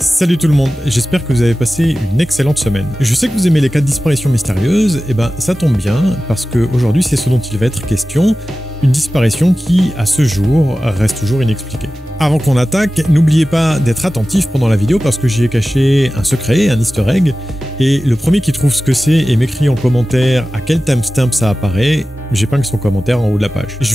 Salut tout le monde, j'espère que vous avez passé une excellente semaine. Je sais que vous aimez les cas de disparition mystérieuses, et ben ça tombe bien, parce qu'aujourd'hui c'est ce dont il va être question, une disparition qui, à ce jour, reste toujours inexpliquée. Avant qu'on attaque, n'oubliez pas d'être attentif pendant la vidéo parce que j'y ai caché un secret, un easter egg, et le premier qui trouve ce que c'est et m'écrit en commentaire à quel timestamp ça apparaît, j'épingle son commentaire en haut de la page. Je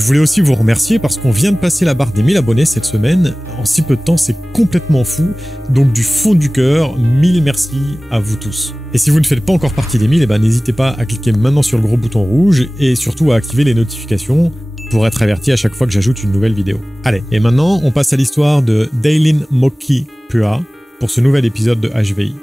voulais aussi vous remercier parce qu'on vient de passer la barre des 1000 abonnés cette semaine. En si peu de temps, c'est complètement fou. Donc du fond du cœur, mille merci à vous tous. Et si vous ne faites pas encore partie des 1000, eh ben, n'hésitez pas à cliquer maintenant sur le gros bouton rouge et surtout à activer les notifications pour être averti à chaque fois que j'ajoute une nouvelle vidéo. Allez, et maintenant, on passe à l'histoire de Dailin Moki Pua pour ce nouvel épisode de HVI.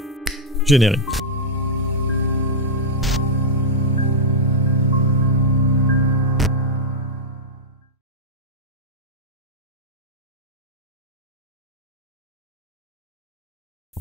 Générique.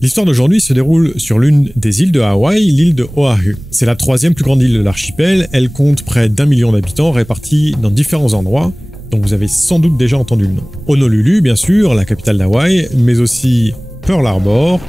L'histoire d'aujourd'hui se déroule sur l'une des îles de Hawaï, l'île de Oahu. C'est la troisième plus grande île de l'archipel, elle compte près d'un million d'habitants répartis dans différents endroits, dont vous avez sans doute déjà entendu le nom. Honolulu, bien sûr, la capitale d'Hawaï, mais aussi Pearl Harbor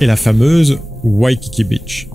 et la fameuse Waikiki Beach.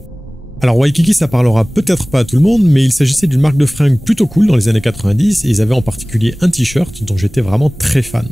Alors Waikiki, ça parlera peut-être pas à tout le monde, mais il s'agissait d'une marque de fringues plutôt cool dans les années 90, et ils avaient en particulier un t-shirt dont j'étais vraiment très fan.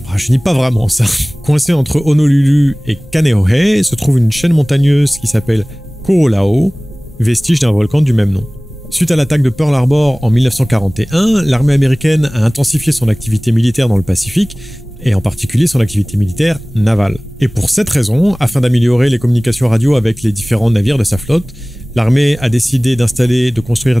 Ça me rajeunit pas vraiment ça. Coincé entre Honolulu et Kaneohe se trouve une chaîne montagneuse qui s'appelle Koolao, vestige d'un volcan du même nom. Suite à l'attaque de Pearl Harbor en 1941, l'armée américaine a intensifié son activité militaire dans le Pacifique, et en particulier son activité militaire navale. Et pour cette raison, afin d'améliorer les communications radio avec les différents navires de sa flotte, l'armée a décidé d'installer, de construire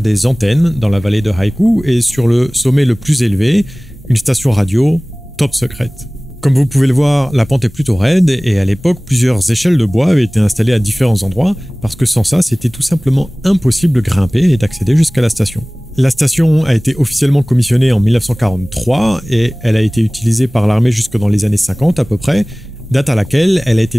des antennes dans la vallée de Haiku et sur le sommet le plus élevé, une station radio top secrète. Comme vous pouvez le voir, la pente est plutôt raide et à l'époque, plusieurs échelles de bois avaient été installées à différents endroits parce que sans ça, c'était tout simplement impossible de grimper et d'accéder jusqu'à la station. La station a été officiellement commissionnée en 1943 et elle a été utilisée par l'armée jusque dans les années 50 à peu près, date à laquelle elle a été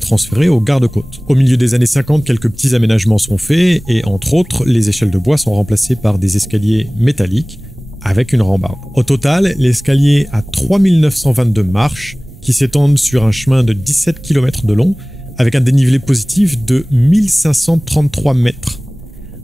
transférée aux gardes-côtes. Au milieu des années 50, quelques petits aménagements sont faits et entre autres, les échelles de bois sont remplacées par des escaliers métalliques avec une rambarde. Au total, l'escalier a 3922 marches qui s'étendent sur un chemin de 17 km de long avec un dénivelé positif de 1533 mètres.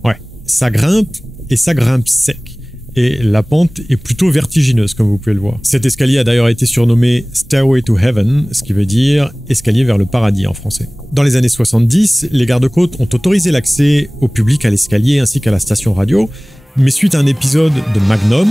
Ouais, ça grimpe et ça grimpe sec. Et la pente est plutôt vertigineuse comme vous pouvez le voir. Cet escalier a d'ailleurs été surnommé Stairway to Heaven, ce qui veut dire escalier vers le paradis en français. Dans les années 70, les gardes-côtes ont autorisé l'accès au public à l'escalier ainsi qu'à la station radio, mais suite à un épisode de Magnum,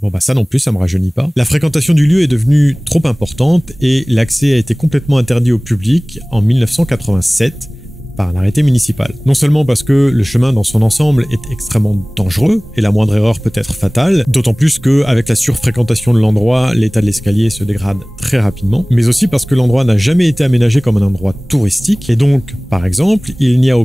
Bon bah ça non plus, ça me rajeunit pas. La fréquentation du lieu est devenue trop importante et l'accès a été complètement interdit au public en 1987 par un arrêté municipal. Non seulement parce que le chemin dans son ensemble est extrêmement dangereux et la moindre erreur peut être fatale, d'autant plus qu'avec la surfréquentation de l'endroit, l'état de l'escalier se dégrade très rapidement, mais aussi parce que l'endroit n'a jamais été aménagé comme un endroit touristique et donc, par exemple, il n'y a au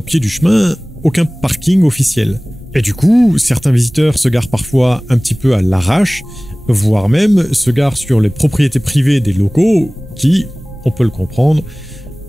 pied du chemin aucun parking officiel. Et du coup, certains visiteurs se garent parfois un petit peu à l'arrache, voire même se garent sur les propriétés privées des locaux qui, on peut le comprendre,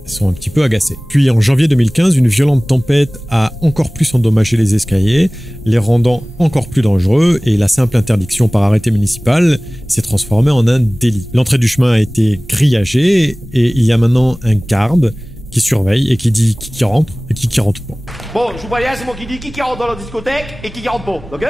sont un petit peu agacés. Puis en janvier 2015, une violente tempête a encore plus endommagé les escaliers, les rendant encore plus dangereux, et la simple interdiction par arrêté municipal s'est transformée en un délit. L'entrée du chemin a été grillagée, et il y a maintenant un garde qui surveille et qui dit qui, qui rentre et qui qui rentre pas. Bon, je vous préviens, c'est moi qui dis qui qui rentre dans la discothèque et qui qui rentre pas, ok?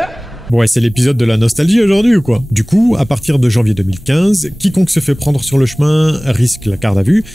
Bon ouais, c'est l'épisode de la nostalgie aujourd'hui ou quoi? Du coup, à partir de janvier 2015, quiconque se fait prendre sur le chemin risque la garde à vue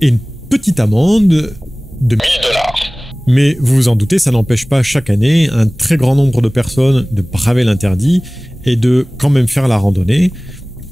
et une petite amende de 1000 dollars. Mais vous vous en doutez, ça n'empêche pas chaque année un très grand nombre de personnes de braver l'interdit et de quand même faire la randonnée,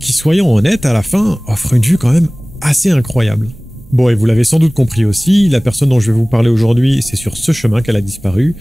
qui soyons honnêtes, à la fin, offre une vue quand même assez incroyable. Bon, et vous l'avez sans doute compris aussi, la personne dont je vais vous parler aujourd'hui, c'est sur ce chemin qu'elle a disparu,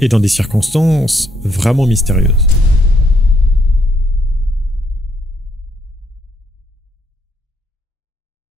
et dans des circonstances vraiment mystérieuses.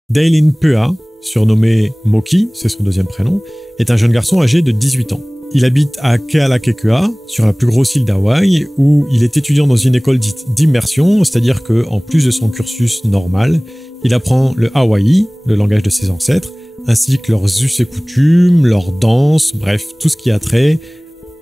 Dailin Pua, surnommé Moki, c'est son deuxième prénom, est un jeune garçon âgé de 18 ans. Il habite à Kealakekua, sur la plus grosse île d'Hawaï, où il est étudiant dans une école dite d'immersion, c'est-à-dire que, en plus de son cursus normal, il apprend le Hawaii, le langage de ses ancêtres, ainsi que leurs us et coutumes, leurs danses, bref, tout ce qui a trait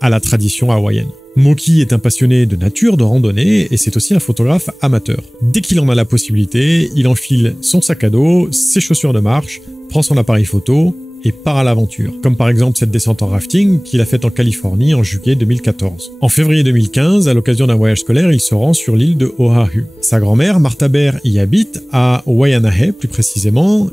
à la tradition hawaïenne. Moki est un passionné de nature, de randonnée, et c'est aussi un photographe amateur. Dès qu'il en a la possibilité, il enfile son sac à dos, ses chaussures de marche, prend son appareil photo, et part à l'aventure, comme par exemple cette descente en rafting qu'il a faite en Californie en juillet 2014. En février 2015, à l'occasion d'un voyage scolaire, il se rend sur l'île de Oahu. Sa grand-mère, Martha Bear, y habite, à Waianae plus précisément,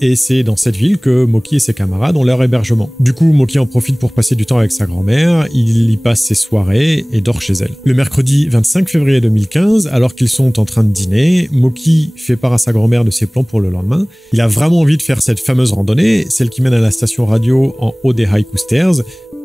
et c'est dans cette ville que Moki et ses camarades ont leur hébergement. Du coup, Moki en profite pour passer du temps avec sa grand-mère, il y passe ses soirées et dort chez elle. Le mercredi 25 février 2015, alors qu'ils sont en train de dîner, Moki fait part à sa grand-mère de ses plans pour le lendemain. Il a vraiment envie de faire cette fameuse randonnée, celle qui mène à la station radio en haut des Haiku Stairs.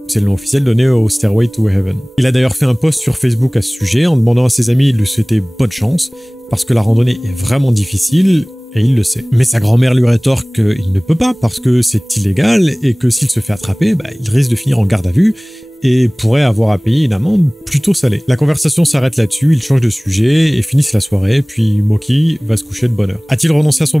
C'est le nom officiel donné au Stairway to Heaven. Il a d'ailleurs fait un post sur Facebook à ce sujet en demandant à ses amis de lui souhaiter bonne chance, parce que la randonnée est vraiment difficile, et il le sait. Mais sa grand-mère lui rétorque qu'il ne peut pas parce que c'est illégal et que s'il se fait attraper, bah, il risque de finir en garde à vue et pourrait avoir à payer une amende plutôt salée. La conversation s'arrête là-dessus, il change de sujet et finissent la soirée, puis Moki va se coucher de bonne heure. A-t-il renoncé à son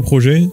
projet?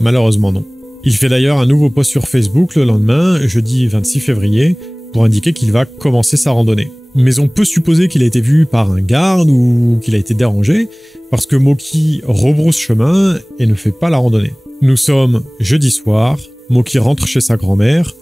Malheureusement non. Il fait d'ailleurs un nouveau post sur Facebook le lendemain, jeudi 26 février, pour indiquer qu'il va commencer sa randonnée. Mais on peut supposer qu'il a été vu par un garde ou qu'il a été dérangé, parce que Moki rebrousse chemin et ne fait pas la randonnée. Nous sommes jeudi soir, Moki rentre chez sa grand-mère,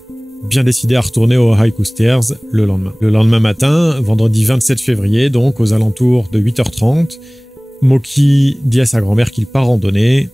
bien décidé à retourner au Haiku Stairs le lendemain. Le lendemain matin, vendredi 27 février, donc aux alentours de 8h30, Moki dit à sa grand-mère qu'il part randonner,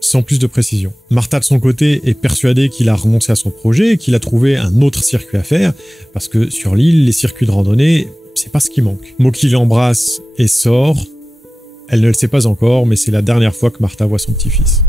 sans plus de précision. Martha de son côté est persuadée qu'il a renoncé à son projet et qu'il a trouvé un autre circuit à faire, parce que sur l'île, les circuits de randonnée, c'est pas ce qui manque. Moki l'embrasse et sort. Elle ne le sait pas encore, mais c'est la dernière fois que Martha voit son petit-fils.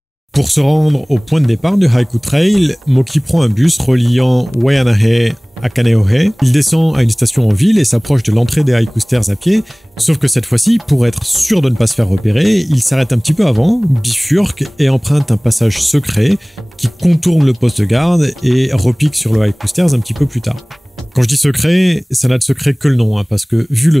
Pour se rendre au point de départ du Haiku Trail, Moki prend un bus reliant Waianahe à Kaneohe. Il descend à une station en ville et s'approche de l'entrée des Haiku Stairs à pied, sauf que cette fois-ci, pour être sûr de ne pas se faire repérer, il s'arrête un petit peu avant, bifurque et emprunte un passage secret qui contourne le poste de garde et repique sur le Haiku Stairs un petit peu plus tard. Quand je dis secret, ça n'a de secret que le nom, hein, parce que vu le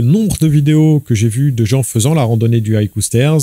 nombre de vidéos que j'ai vues de gens faisant la randonnée du Haiku Stairs,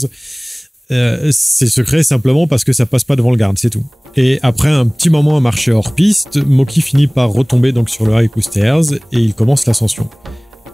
euh, c'est secret simplement parce que ça passe pas devant le garde, c'est tout. Et après un petit moment à marcher hors piste, Moki finit par retomber donc sur le Haiku Stairs et il commence l'ascension.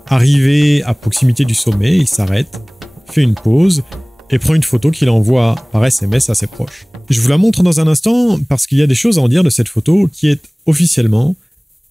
Arrivé à proximité du sommet, il s'arrête, fait une pause et prend une photo qu'il envoie par SMS à ses proches. Je vous la montre dans un instant parce qu'il y a des choses à en dire de cette photo qui est officiellement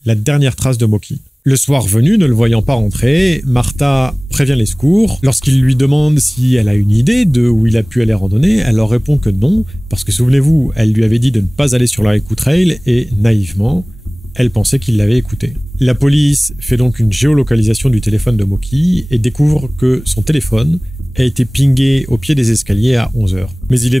la dernière trace de Moki. Le soir venu, ne le voyant pas rentrer, Martha prévient les secours. Lorsqu'il lui demande si elle a une idée de où il a pu aller randonner, elle leur répond que non, parce que souvenez-vous, elle lui avait dit de ne pas aller sur la Trail et naïvement, elle pensait qu'il l'avait écouté. La police fait donc une géolocalisation du téléphone de Moki et découvre que son téléphone a été pingé au pied des escaliers à 11h. Mais il est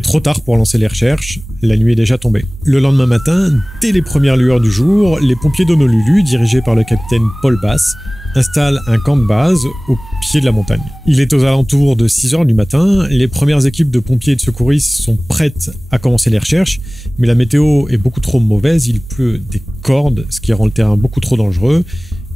trop tard pour lancer les recherches, la nuit est déjà tombée. Le lendemain matin, dès les premières lueurs du jour, les pompiers d'Honolulu, dirigés par le capitaine Paul Bass, installent un camp de base au pied de la montagne. Il est aux alentours de 6h du matin, les premières équipes de pompiers et de secouristes sont prêtes à commencer les recherches, mais la météo est beaucoup trop mauvaise, il pleut des cordes, ce qui rend le terrain beaucoup trop dangereux,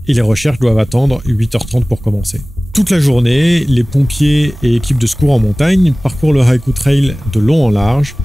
et les recherches doivent attendre 8h30 pour commencer. Toute la journée, les pompiers et équipes de secours en montagne parcourent le Haiku Trail de long en large,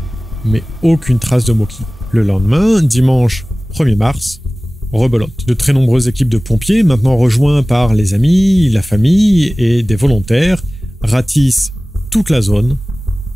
mais aucune trace de Moki. Le lendemain, dimanche 1er mars, rebelote. De très nombreuses équipes de pompiers, maintenant rejoints par les amis, la famille et des volontaires, ratissent toute la zone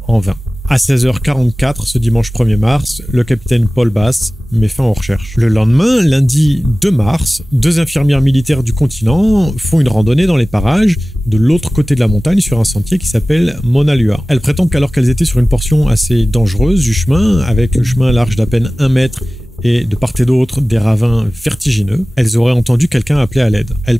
en vain. À 16h44 ce dimanche 1er mars, le capitaine Paul Bass met fin aux recherches. Le lendemain, lundi 2 mars, deux infirmières militaires du continent font une randonnée dans les parages de l'autre côté de la montagne sur un sentier qui s'appelle Mona Lua. Elles prétendent qu'alors qu'elles étaient sur une portion assez dangereuse du chemin, avec le chemin large d'à peine 1 mètre et de part et d'autre des ravins vertigineux, elles auraient entendu quelqu'un appeler à l'aide. Elles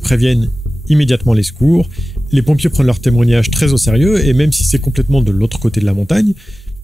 préviennent immédiatement les secours, les pompiers prennent leur témoignage très au sérieux et même si c'est complètement de l'autre côté de la montagne,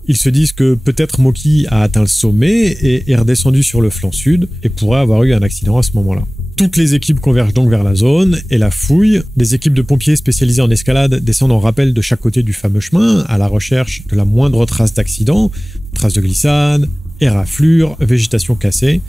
ils se disent que peut-être Moki a atteint le sommet et est redescendu sur le flanc sud et pourrait avoir eu un accident à ce moment-là. Toutes les équipes convergent donc vers la zone et la fouille. Des équipes de pompiers spécialisées en escalade descendent en rappel de chaque côté du fameux chemin à la recherche de la moindre trace d'accident, traces de glissade, éraflure, végétation cassée,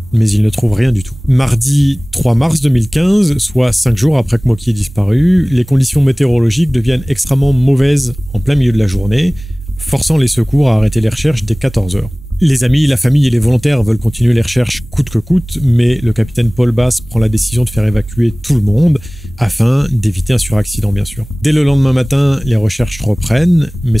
mais ils ne trouvent rien du tout. Mardi 3 mars 2015, soit 5 jours après que Moki ait disparu, les conditions météorologiques deviennent extrêmement mauvaises en plein milieu de la journée, forçant les secours à arrêter les recherches dès 14h. Les amis, la famille et les volontaires veulent continuer les recherches coûte que coûte, mais le capitaine Paul Bass prend la décision de faire évacuer tout le monde afin d'éviter un suraccident bien sûr. Dès le lendemain matin, les recherches reprennent, mais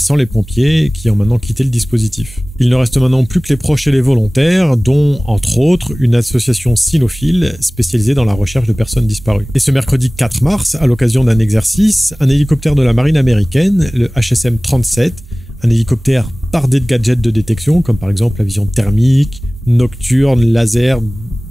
sans les pompiers qui ont maintenant quitté le dispositif. Il ne reste maintenant plus que les proches et les volontaires, dont entre autres une association cynophile spécialisée dans la recherche de personnes disparues. Et ce mercredi 4 mars, à l'occasion d'un exercice, un hélicoptère de la marine américaine, le HSM 37, un hélicoptère bardé de gadgets de détection, comme par exemple la vision thermique, nocturne, laser,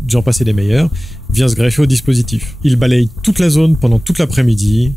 j'en passais des meilleurs, vient se greffer au dispositif. Il balaye toute la zone pendant toute l'après-midi,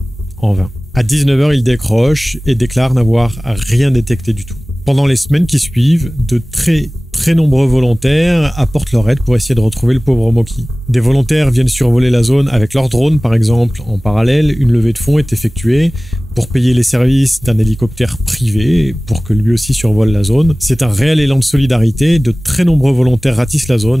en vain. À 19h, il décroche et déclare n'avoir rien détecté du tout. Pendant les semaines qui suivent, de très très nombreux volontaires apportent leur aide pour essayer de retrouver le pauvre Moki. Des volontaires viennent survoler la zone avec leur drone par exemple. En parallèle, une levée de fonds est effectuée pour payer les services d'un hélicoptère privé pour que lui aussi survole la zone. C'est un réel élan de solidarité. De très nombreux volontaires ratissent la zone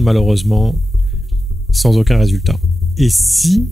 malheureusement sans aucun résultat. Et si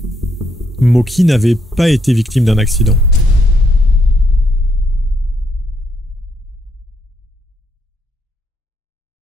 Moki n'avait pas été victime d'un accident?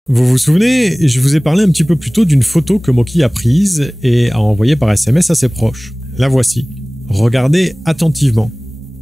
Vous vous souvenez, je vous ai parlé un petit peu plus tôt d'une photo que Moki a prise et a envoyée par SMS à ses proches. La voici. Regardez attentivement.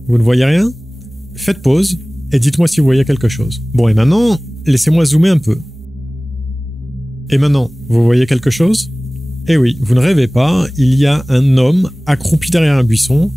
Vous ne voyez rien? Faites pause et dites-moi si vous voyez quelque chose. Bon, et maintenant, laissez-moi zoomer un peu. Et maintenant, vous voyez quelque chose? Eh oui, vous ne rêvez pas, il y a un homme accroupi derrière un buisson,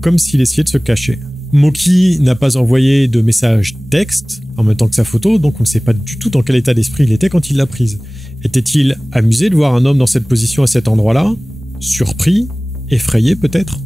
comme s'il essayait de se cacher. Moki n'a pas envoyé de message texte en même temps que sa photo, donc on ne sait pas du tout dans quel état d'esprit il était quand il l'a prise. Était-il amusé de voir un homme dans cette position à cet endroit-là? Surpris Effrayé peut-être?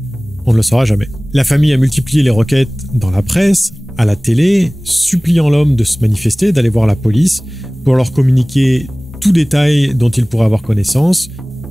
On ne le saura jamais. La famille a multiplié les requêtes dans la presse, à la télé, suppliant l'homme de se manifester, d'aller voir la police, pour leur communiquer tout détail dont ils pourraient avoir connaissance,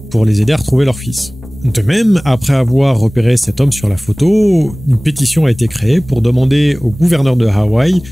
pour les aider à retrouver leur fils. De même, après avoir repéré cet homme sur la photo, une pétition a été créée pour demander au gouverneur de Hawaï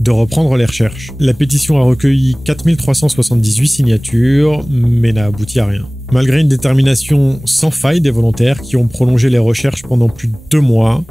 de reprendre les recherches. La pétition a recueilli 4378 signatures, mais n'a abouti à rien. Malgré une détermination sans faille des volontaires qui ont prolongé les recherches pendant plus de deux mois,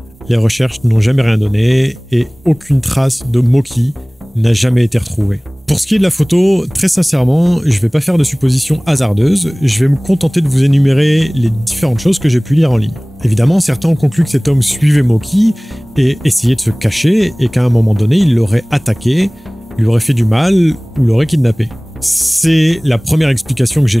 les recherches n'ont jamais rien donné et aucune trace de Moki n'a jamais été retrouvée. Pour ce qui est de la photo, très sincèrement, je vais pas faire de suppositions hasardeuses, je vais me contenter de vous énumérer les différentes choses que j'ai pu lire en ligne. Évidemment, certains ont conclu que cet homme suivait Moki et essayait de se cacher et qu'à un moment donné, il l'aurait attaqué, lui aurait fait du mal ou l'aurait kidnappé. C'est la première explication que j'ai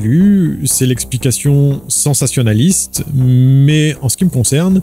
lue, c'est l'explication sensationnaliste, mais en ce qui me concerne,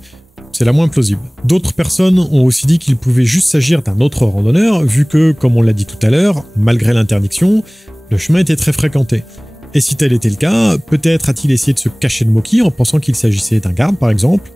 c'est la moins plausible. D'autres personnes ont aussi dit qu'il pouvait juste s'agir d'un autre randonneur, vu que, comme on l'a dit tout à l'heure, malgré l'interdiction, le chemin était très fréquenté. Et si tel était le cas, peut-être a-t-il essayé de se cacher de Moki en pensant qu'il s'agissait d'un garde par exemple,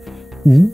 ou,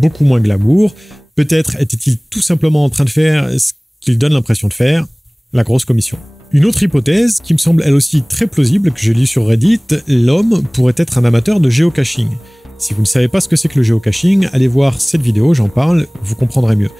beaucoup moins glamour, peut-être était-il tout simplement en train de faire ce qu'il donne l'impression de faire, la grosse commission. Une autre hypothèse, qui me semble elle aussi très plausible, que j'ai lu sur Reddit, l'homme pourrait être un amateur de géocaching. Si vous ne savez pas ce que c'est que le géocaching, allez voir cette vidéo, j'en parle, vous comprendrez mieux.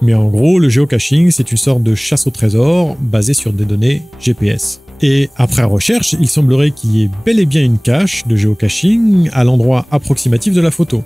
Mais en gros, le géocaching, c'est une sorte de chasse au trésor basée sur des données GPS. Et après recherche, il semblerait qu'il y ait bel et bien une cache de géocaching à l'endroit approximatif de la photo.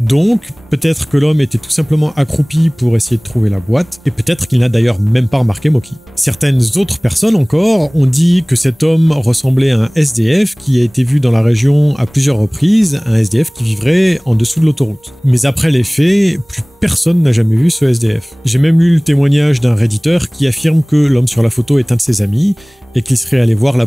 Donc, peut-être que l'homme était tout simplement accroupi pour essayer de trouver la boîte, et peut-être qu'il n'a d'ailleurs même pas remarqué Moki. Certaines autres personnes encore ont dit que cet homme ressemblait à un SDF qui a été vu dans la région à plusieurs reprises, un SDF qui vivrait en dessous de l'autoroute. Mais après les faits, plus personne n'a jamais vu ce SDF. J'ai même lu le témoignage d'un redditeur qui affirme que l'homme sur la photo est un de ses amis, et qu'il serait allé voir la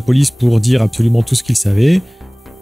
police pour dire absolument tout ce qu'il savait,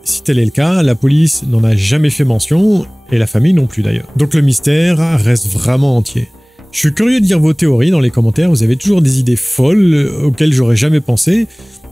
si tel est le cas, la police n'en a jamais fait mention, et la famille non plus d'ailleurs. Donc le mystère reste vraiment entier. Je suis curieux de lire vos théories dans les commentaires, vous avez toujours des idées folles auxquelles j'aurais jamais pensé,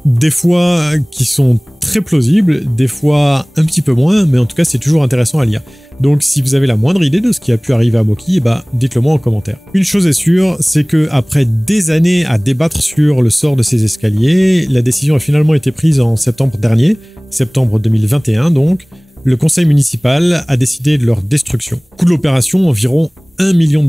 des fois qui sont très plausibles, des fois un petit peu moins, mais en tout cas c'est toujours intéressant à lire. Donc si vous avez la moindre idée de ce qui a pu arriver à Moki, bah, dites-le moi en commentaire. Une chose est sûre, c'est que après des années à débattre sur le sort de ces escaliers, la décision a finalement été prise en septembre dernier, septembre 2021 donc, le conseil municipal a décidé de leur destruction. Coût de l'opération environ 1 million de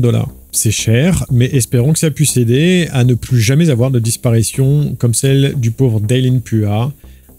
dollars. C'est cher, mais espérons que ça puisse aider à ne plus jamais avoir de disparition comme celle du pauvre Daylin Pua,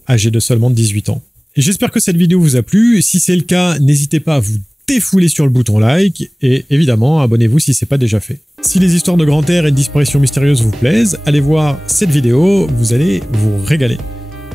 âgé de seulement 18 ans. J'espère que cette vidéo vous a plu. Si c'est le cas, n'hésitez pas à vous défouler sur le bouton like et évidemment abonnez-vous si ce n'est pas déjà fait. Si les histoires de grand air et de disparitions mystérieuses vous plaisent, allez voir cette vidéo, vous allez vous régaler.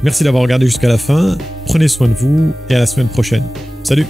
Merci d'avoir regardé jusqu'à la fin, prenez soin de vous et à la semaine prochaine. Salut